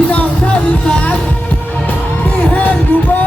พี่น้องชาวอีสานที่แห้งอยู่บ่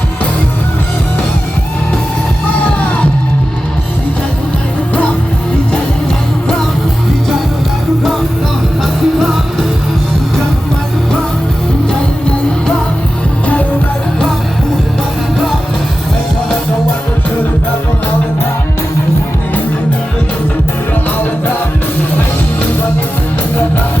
Bye.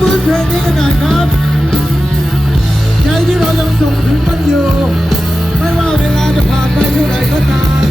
ฟื้นเพลงนี้กันหน่อยครับ ใจที่เรายังส่งถึงมันอยู่ ไม่ว่าเวลาจะผ่านไปเท่าไหร่ก็ตาม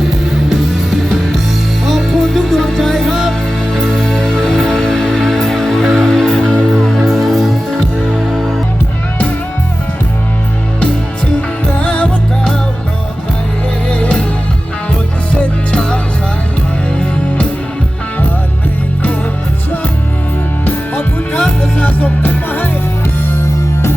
ข้าจะสะสมกันมาให้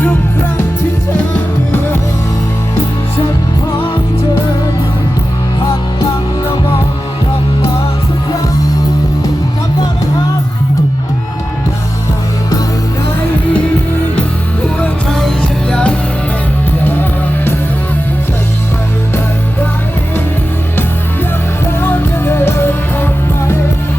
ทุกครั้ง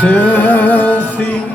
to think